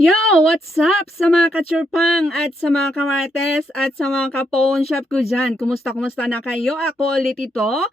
Yo, what's up sa mga kachurpang at sa mga kamarites at sa mga ka-phone shop ko dyan? Kumusta, kumusta na kayo? Ako ulit ito.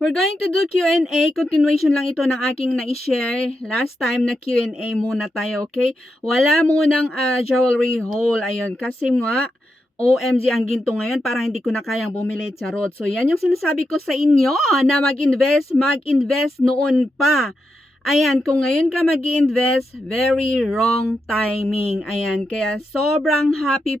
We're going to do Q&A. Continuation lang ito ng aking na-share. Last time na Q&A muna tayo, okay? Wala munang uh, jewelry haul. Ayun, kasi nga, OMG ang ginto ngayon para hindi ko na kayang bumili charot. So yan yung sinasabi ko sa inyo na mag-invest, mag-invest noon pa. Ayan, kung ngayon ka mag invest very wrong timing. Ayan, kaya sobrang happy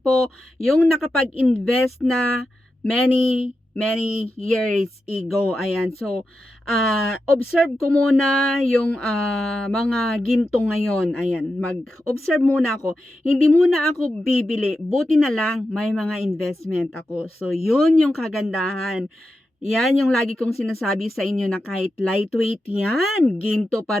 po yung nakapag-invest na many, many years ago. Ayan, so, uh, observe ko muna yung uh, mga ginto ngayon. Ayan, mag-observe muna ako. Hindi muna ako bibili. Buti na lang, may mga investment ako. So, yun yung kagandahan yan yung lagi kong sinasabi sa inyo na kahit lightweight yan, ginto pa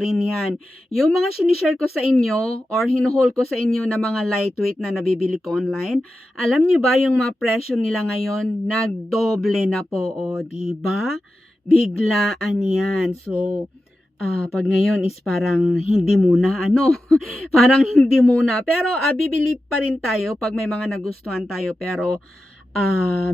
rin yan. Yung mga sinishare ko sa inyo or hinuhol ko sa inyo na mga lightweight na nabibili ko online, alam niyo ba yung mga presyo nila ngayon, nagdoble na po, o, di ba? Biglaan yan. So, uh, pag ngayon is parang hindi muna, ano, parang hindi muna. Pero uh, bibili pa rin tayo pag may mga nagustuhan tayo. Pero, uh,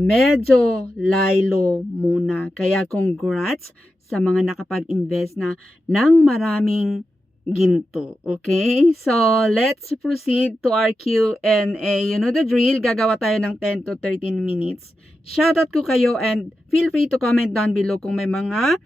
medyo lilo muna. Kaya congrats sa mga nakapag-invest na ng maraming ginto. Okay? So, let's proceed to our Q&A. You know the drill. Gagawa tayo ng 10 to 13 minutes. Shoutout ko kayo and feel free to comment down below kung may mga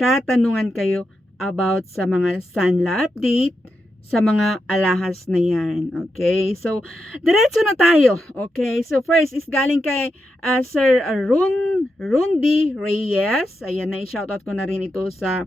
katanungan kayo about sa mga Sanla update, sa mga alahas na yan. Okay? So, diretso na tayo. Okay? So, first is galing kay uh, Sir Run, Rundi Reyes. Ayan na, i-shoutout ko na rin ito sa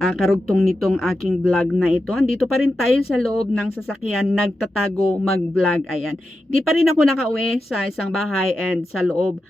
uh, karugtong nitong aking vlog na ito. Andito pa rin tayo sa loob ng sasakyan, nagtatago mag-vlog. Ayan. Hindi pa rin ako nakauwi sa isang bahay and sa loob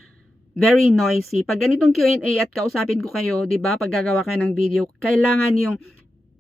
very noisy. Pag ganitong Q&A at kausapin ko kayo, 'di ba? Pag gagawa kayo ng video, kailangan yung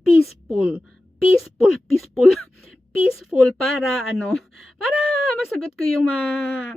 peaceful peaceful, peaceful, peaceful para ano, para masagot ko yung mga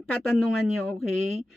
katanungan niyo, okay?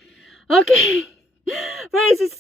Okay. First is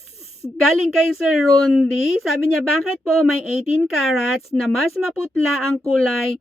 galing kay Sir Rondi. Sabi niya, bakit po may 18 carats na mas maputla ang kulay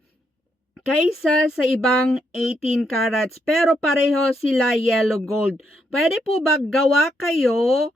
kaysa sa ibang 18 carats pero pareho sila yellow gold. Pwede po ba gawa kayo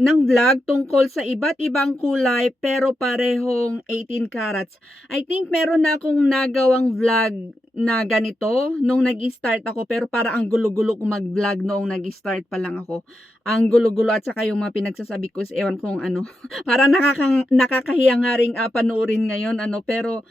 ng vlog tungkol sa iba't ibang kulay pero parehong 18 carats. I think meron na akong nagawang vlog na ganito nung nag-start ako pero para ang gulo-gulo ko mag-vlog noong nag-start pa lang ako. Ang gulo-gulo at saka yung mga pinagsasabi ko ewan kong ano. para nakakang, nakakahiya nga rin uh, panoorin ngayon ano pero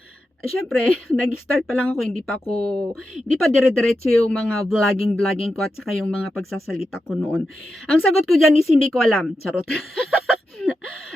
syempre, nag-start pa lang ako, hindi pa ako, hindi pa dire-diretso yung mga vlogging-vlogging ko at saka yung mga pagsasalita ko noon. Ang sagot ko dyan is hindi ko alam. Charot.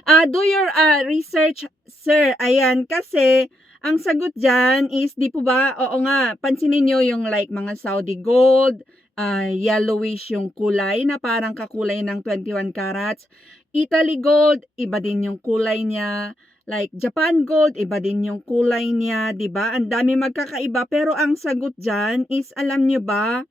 uh, do your uh, research, sir. Ayan, kasi ang sagot dyan is, di po ba, oo nga, pansinin nyo yung like mga Saudi gold, uh, yellowish yung kulay na parang kakulay ng 21 carats. Italy gold, iba din yung kulay niya Like Japan Gold, iba din yung kulay niya, 'di ba? Ang dami magkakaiba pero ang sagot diyan is alam niyo ba?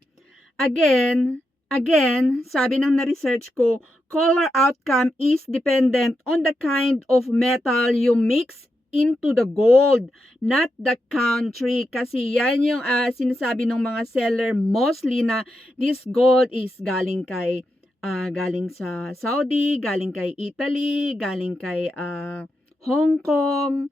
Again, again, sabi ng na-research ko, color outcome is dependent on the kind of metal you mix into the gold, not the country. Kasi yan yung uh, sinasabi ng mga seller mostly na this gold is galing kay uh, galing sa Saudi, galing kay Italy, galing kay uh, Hong Kong,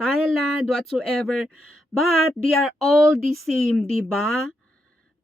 Thailand, whatsoever. But they are all the same, di ba?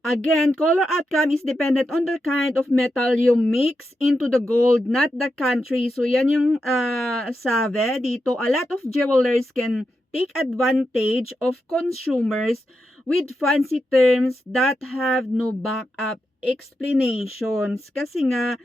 Again, color outcome is dependent on the kind of metal you mix into the gold, not the country. So, yan yung uh, sabi dito. A lot of jewelers can take advantage of consumers with fancy terms that have no backup explanations. Kasi nga,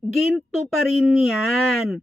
ginto pa rin yan.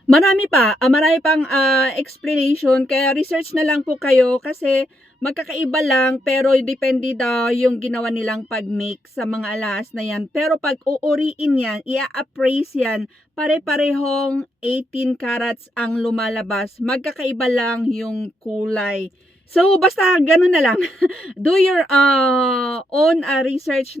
Marami pa, uh, marami pang uh, explanation kaya research na lang po kayo kasi magkakaiba lang pero depende daw yung ginawa nilang pag-make sa mga alas na yan. Pero pag uuriin yan, i-appraise yan, pare-parehong 18 carats ang lumalabas. Magkakaiba lang yung kulay. So, basta ganun na lang. Do your uh, own uh, research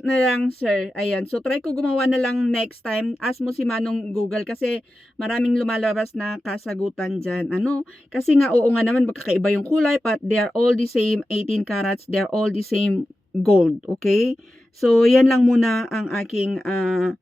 na lang, sir. Ayan. So, try ko gumawa na lang next time. Ask mo si Manong Google kasi maraming lumalabas na kasagutan dyan. Ano? Kasi nga, oo nga naman, magkakaiba yung kulay, but they are all the same 18 carats. They are all the same gold. Okay? So, yan lang muna ang aking uh,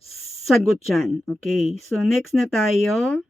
sagot dyan. Okay? So, next na tayo.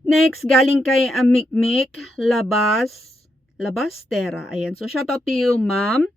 Next, galing kay uh, Mikmik Labas Labastera. Ayan. So, shout out to you, ma'am.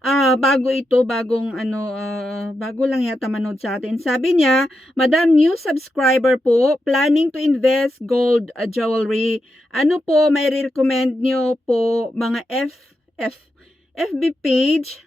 Ah, bago ito, bagong ano, ah, bago lang yata manood sa atin. Sabi niya, Madam, new subscriber po, planning to invest gold uh, jewelry. Ano po, may recommend niyo po mga F, F, FB page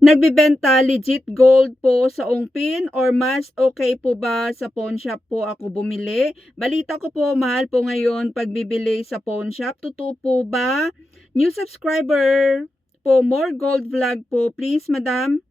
Nagbibenta legit gold po sa Ongpin or mas okay po ba sa pawn shop po ako bumili? Balita ko po mahal po ngayon pagbibili sa pawn shop. Totoo po ba? New subscriber po, more gold vlog po. Please, madam.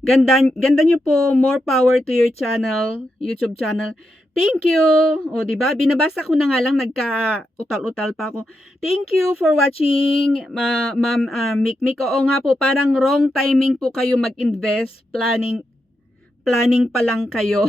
Ganda, ganda niyo po. More power to your channel, YouTube channel. Thank you. O, di ba? Binabasa ko na nga lang nagka utal-utal pa ako. Thank you for watching, ma Ma'am uh, Mikmik. Oo nga po, parang wrong timing po kayo mag-invest. Planning planning pa lang kayo.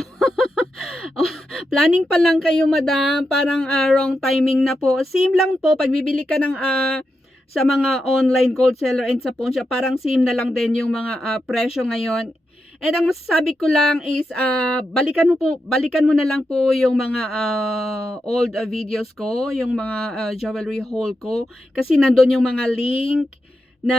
oh, planning pa lang kayo, madam. Parang uh, wrong timing na po. Same lang po pag bibili ka ng uh, sa mga online gold seller and sa pawn shop, parang same na lang din yung mga uh, presyo ngayon. And ang masasabi ko lang is uh, balikan mo po balikan mo na lang po yung mga uh, old uh, videos ko, yung mga uh, jewelry haul ko kasi nandoon yung mga link na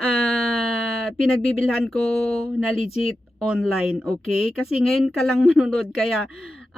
uh, pinagbibilhan ko na legit online, okay? Kasi ngayon ka lang manonood kaya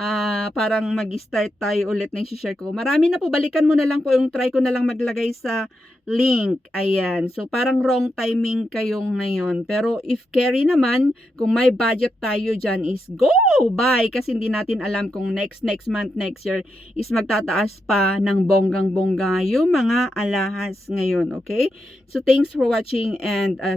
uh, parang mag-start tayo ulit na i-share ko. Marami na po, balikan mo na lang po yung try ko na lang maglagay sa link. Ayan. So, parang wrong timing kayo ngayon. Pero if carry naman, kung may budget tayo dyan is go! Buy! Kasi hindi natin alam kung next, next month, next year is magtataas pa ng bonggang-bongga yung mga alahas ngayon. Okay? So, thanks for watching and uh,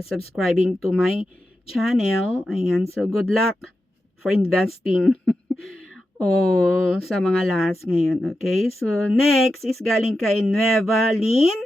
subscribing to my channel. Ayan. So, good luck for investing. o sa mga lahas ngayon. Okay? So, next is galing kay Nueva Lynn.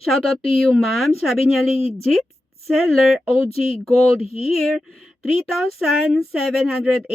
Shout out to you, ma'am. Sabi niya, legit seller OG Gold here. 3,780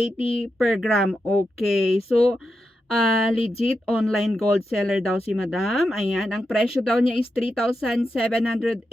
per gram. Okay. So, uh, legit online gold seller daw si madam. Ayan. Ang presyo daw niya is 3,780.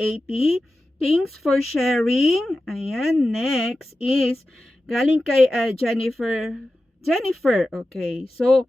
Thanks for sharing. Ayan. Next is galing kay uh, Jennifer Jennifer. Okay. So,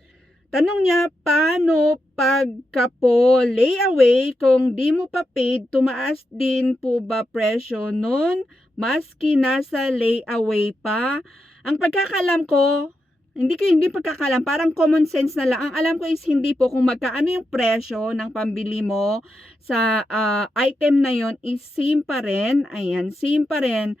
tanong niya, paano pagka po layaway kung di mo pa paid, tumaas din po ba presyo nun? Maski nasa layaway pa. Ang pagkakalam ko, hindi ko hindi pagkakalam, parang common sense na lang. Ang alam ko is hindi po kung magkaano yung presyo ng pambili mo sa uh, item na yon is same pa rin. Ayan, same pa rin.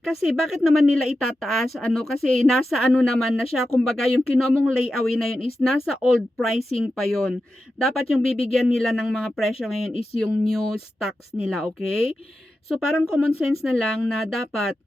Kasi bakit naman nila itataas ano kasi nasa ano naman na siya kumbaga yung kinomong layaway na yun is nasa old pricing pa yon. Dapat yung bibigyan nila ng mga presyo ngayon is yung new stocks nila, okay? So parang common sense na lang na dapat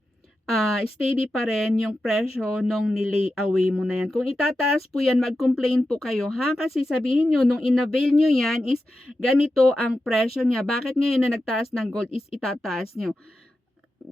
uh, steady pa rin yung presyo nung nilay-away mo na yan. Kung itataas po yan, mag-complain po kayo ha kasi sabihin nyo nung inavail nyo yan is ganito ang presyo niya. Bakit ngayon na nagtaas ng gold is itataas nyo?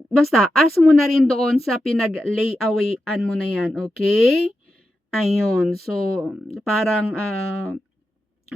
Basta, as mo na rin doon sa pinag-layawayan mo na yan, okay? Ayun, so, parang uh,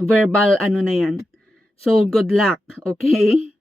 verbal ano na yan. So, good luck, okay?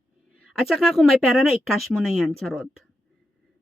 At saka kung may pera na, i-cash mo na yan, charot.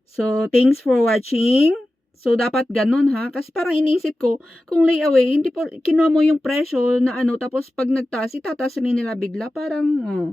So, thanks for watching. So, dapat ganun ha. Kasi parang iniisip ko, kung layaway, hindi po, kinuha mo yung presyo na ano, tapos pag nagtaas, itataas rin nila bigla. Parang, oh,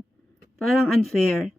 parang unfair.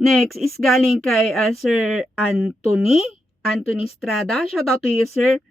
Next is galing kay uh, Sir Anthony. Anthony Strada. Shout out to you, sir.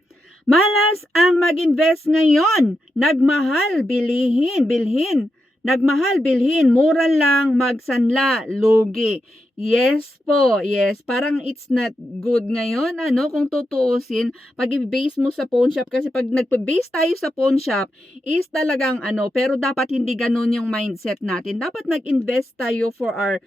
Malas ang mag-invest ngayon. Nagmahal, bilihin, bilhin. Nagmahal, bilhin. Mura lang, magsanla, lugi. Yes po, yes. Parang it's not good ngayon, ano, kung tutuusin, pag i-base mo sa pawn shop kasi pag nagpe-base tayo sa pawn shop is talagang ano, pero dapat hindi gano'n yung mindset natin. Dapat mag-invest tayo for our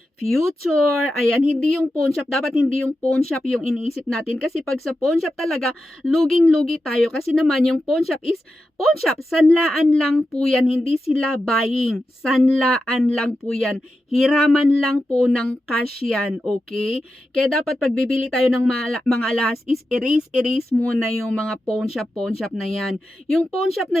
future. Ayan, hindi yung pawn shop, dapat hindi yung pawn shop yung iniisip natin kasi pag sa pawn shop talaga, luging-lugi tayo kasi naman yung pawn shop is pawn shop, sanlaan lang po yan, hindi sila buying. Sanlaan lang po yan. Hiraman lang po ng cash yan, okay? Kaya dapat pag bibili tayo ng mga alas is erase, erase muna yung mga pawn shop, pawn shop na yan. Yung pawn shop na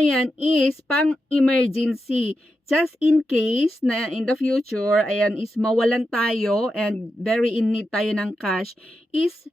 yan is pang emergency. Just in case na in the future, ayan, is mawalan tayo and very in need tayo ng cash, is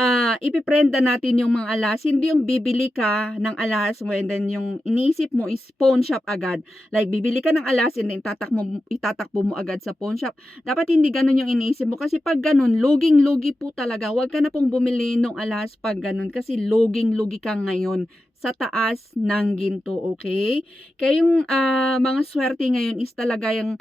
ah ipiprenda natin yung mga alas. Hindi yung bibili ka ng alas mo and then yung iniisip mo is pawn shop agad. Like, bibili ka ng alas and then itatak mo, itatakbo mo agad sa pawn shop. Dapat hindi ganun yung iniisip mo kasi pag ganun, luging-lugi po talaga. Huwag ka na pong bumili ng alas pag ganun kasi luging-lugi ka ngayon sa taas ng ginto, okay? Kaya yung ah, mga swerte ngayon is talaga yung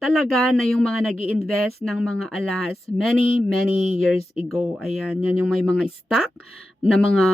talaga na yung mga nag invest ng mga alas many, many years ago. Ayan, yan yung may mga stock na mga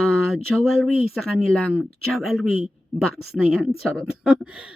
jewelry sa kanilang jewelry box na yan. Charot.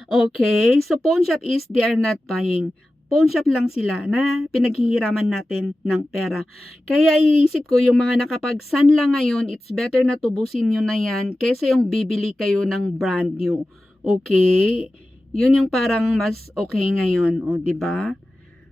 okay, so pawn shop is they are not buying. Pawn shop lang sila na pinaghihiraman natin ng pera. Kaya iisip ko yung mga nakapagsanla ngayon, it's better na tubusin nyo na yan kaysa yung bibili kayo ng brand new. Okay? Yun yung parang mas okay ngayon, o, di ba?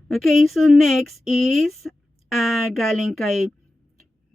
Okay, so next is ah galing kay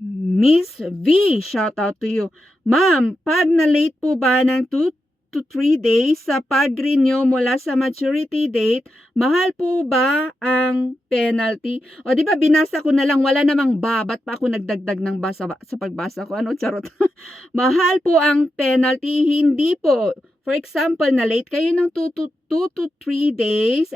Miss V. Shout out to you. Ma'am, pag na-late po ba ng 2 to 3 days sa pag-renew mula sa maturity date, mahal po ba ang penalty? O di ba binasa ko na lang, wala namang ba, ba't pa ako nagdagdag ng basa sa pagbasa ko? Ano, charot. mahal po ang penalty, hindi po. For example, na late kayo ng 2 to 2 to 3 days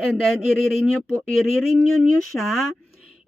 and then i-renew po i-renew niyo siya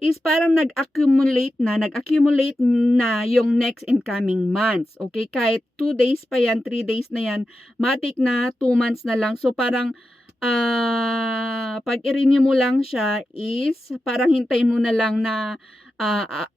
is parang nag-accumulate na, nag-accumulate na yung next incoming months. Okay, kahit 2 days pa yan, 3 days na yan, matik na 2 months na lang. So parang ah pag i-renew mo lang siya is parang hintayin mo na lang na ah,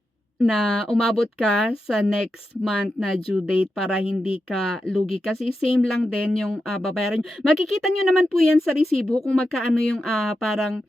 na umabot ka sa next month na due date para hindi ka lugi kasi same lang din yung ah, babayaran. Makikita nyo naman po yan sa resibo kung magkaano yung ah, parang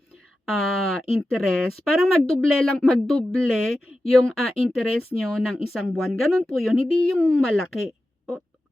ah, interest. Parang magdoble lang, magdoble yung ah, interest nyo ng isang buwan. Ganon po yun. Hindi yung malaki.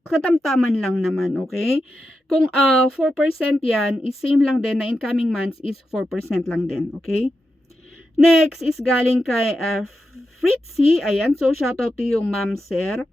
Katamtaman lang naman, okay? Kung ah, 4% yan, is same lang din na incoming months is 4% lang din, okay? Next is galing kay uh, Fritzy. Ayan, so shout out to you, ma'am, sir.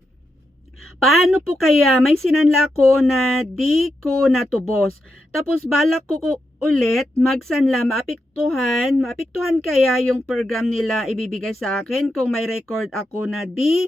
Paano po kaya may sinanla ko na di ko natubos? Tapos balak ko, ulit magsanla, maapektuhan, maapektuhan kaya yung program nila ibibigay sa akin kung may record ako na di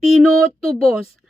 tinutubos.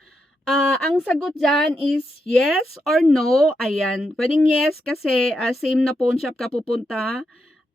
Ah, ang sagot dyan is yes or no. Ayan, pwedeng yes kasi ah, same na pawn shop ka pupunta.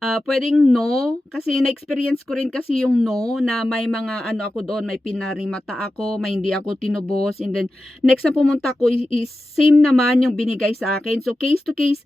Ah, pwedeng no kasi na-experience ko rin kasi yung no na may mga ano ako doon, may pinarimata ako, may hindi ako tinubos and then next na pumunta ko is, is same naman yung binigay sa akin. So case to case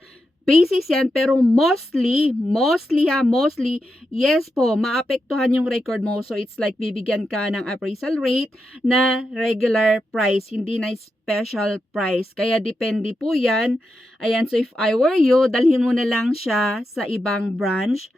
basis yan pero mostly, mostly ha, mostly yes po, maapektuhan yung record mo. So it's like bibigyan ka ng appraisal rate na regular price, hindi na special price. Kaya depende po yan. Ayan, so if I were you, dalhin mo na lang siya sa ibang branch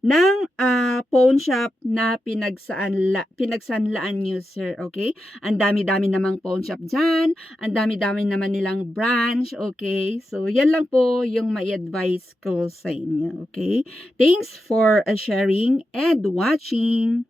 ng ah, pawn shop na pinagsaanla, pinagsanlaan nyo, sir. Okay? Ang dami-dami namang pawn shop dyan. Ang dami-dami naman nilang branch. Okay? So, yan lang po yung may advice ko sa inyo. Okay? Thanks for uh, sharing and watching.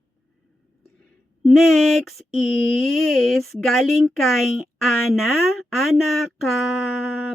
Next is galing kay Ana, Ana Cabaron.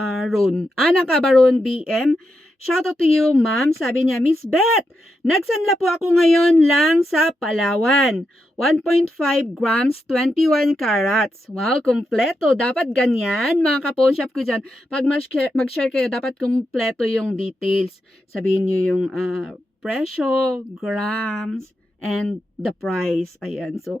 Ana Cabaron BM. Shout out to you, ma'am. Sabi niya, Miss Beth, nagsanla po ako ngayon lang sa Palawan. 1.5 grams, 21 carats. Wow, kompleto. Dapat ganyan, mga kapon shop ko dyan. Pag mag-share, kayo, dapat kompleto yung details. Sabihin niyo yung ah, presyo, grams, and the price. Ayan. So,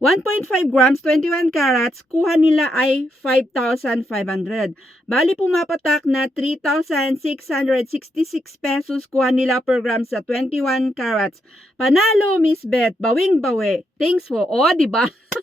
1.5 grams, 21 carats, kuha nila ay 5,500. Bali pumapatak na 3,666 pesos kuha nila per gram sa 21 carats. Panalo, Miss Beth. Bawing-bawi. Thanks for, oh, di ba?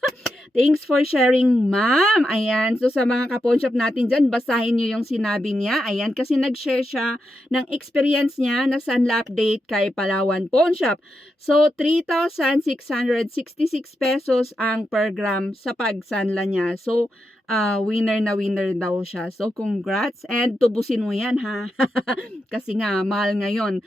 Thanks for sharing, ma'am. Ayan. So, sa mga kapon shop natin dyan, basahin nyo yung sinabi niya. Ayan. Kasi nag-share siya ng experience niya na sunla update kay Palawan Pawn Shop. So, 3,666 pesos ang per gram sa pagsanla niya. So, uh, winner na winner daw siya. So, congrats and tubusin mo yan ha. Kasi nga, mahal ngayon.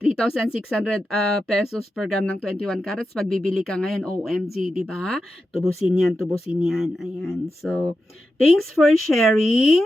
3,600 uh, pesos per gram ng 21 carats. Pag bibili ka ngayon, OMG, di ba? Tubusin yan, tubusin yan. Ayan. So, thanks for sharing.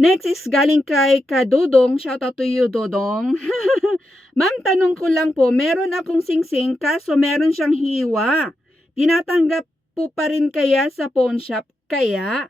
Next is galing kay Kadudong. Shout out to you, Dodong. Ma'am, tanong ko lang po, meron akong singsing kaso meron siyang hiwa. Tinatanggap po pa rin kaya sa pawn shop? Kaya?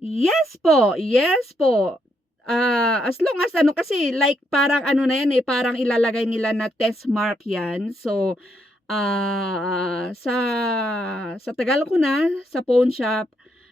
Yes po, yes po. Ah, as long as ano kasi like parang ano na yan eh, parang ilalagay nila na test mark yan. So ah sa sa tagal ko na sa pawn shop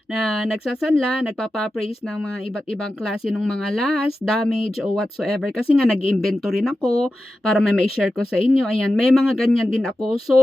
na nagsasanla, nagpapa-praise ng mga iba't ibang klase ng mga lahas, damage o whatsoever. Kasi nga nag-invento rin ako para may may-share ko sa inyo. Ayan, may mga ganyan din ako. So,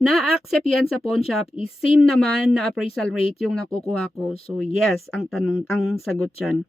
na-accept yan sa pawn shop. Is same naman na appraisal rate yung nakukuha ko. So, yes, ang tanong, ang sagot dyan.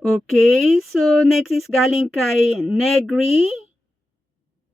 Okay, so next is galing kay Negri.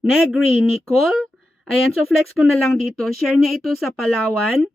Negri Nicole. Ayan, so flex ko na lang dito. Share niya ito sa Palawan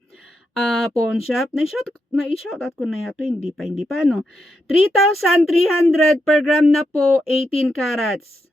uh, pawn shop. Na-shout, na-shout out ko na yato. Hindi pa, hindi pa, no? 3,300 per gram na po, 18 carats.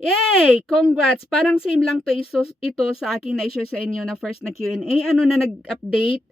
Yay! Congrats! Parang same lang to ito, ito sa aking na-share sa inyo na first na Q&A. Ano na nag-update?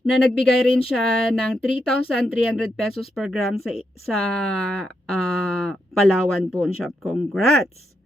Na nagbigay rin siya ng 3,300 pesos per gram sa, sa uh, Palawan Pawn Shop. Congrats!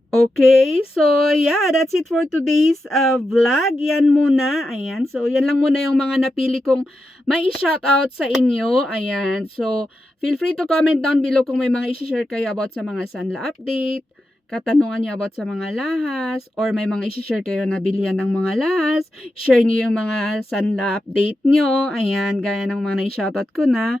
Okay, so yeah, that's it for today's uh, vlog. Yan muna. Ayan, so yan lang muna yung mga napili kong may shoutout sa inyo. Ayan, so feel free to comment down below kung may mga i-share kayo about sa mga Sanla update, katanungan niyo about sa mga lahas, or may mga i-share kayo na bilihan ng mga lahas, share niyo yung mga Sanla update niyo. Ayan, gaya ng mga na-shoutout ko na,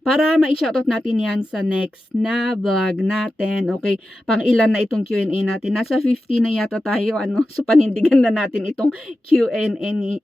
para ma-shoutout natin yan sa next na vlog natin. Okay, pang ilan na itong Q&A natin. Nasa 50 na yata tayo, ano, so panindigan na natin itong Q&A.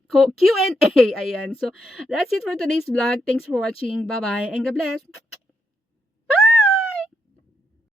Q&A, ayan. So, that's it for today's vlog. Thanks for watching. Bye-bye, and God bless.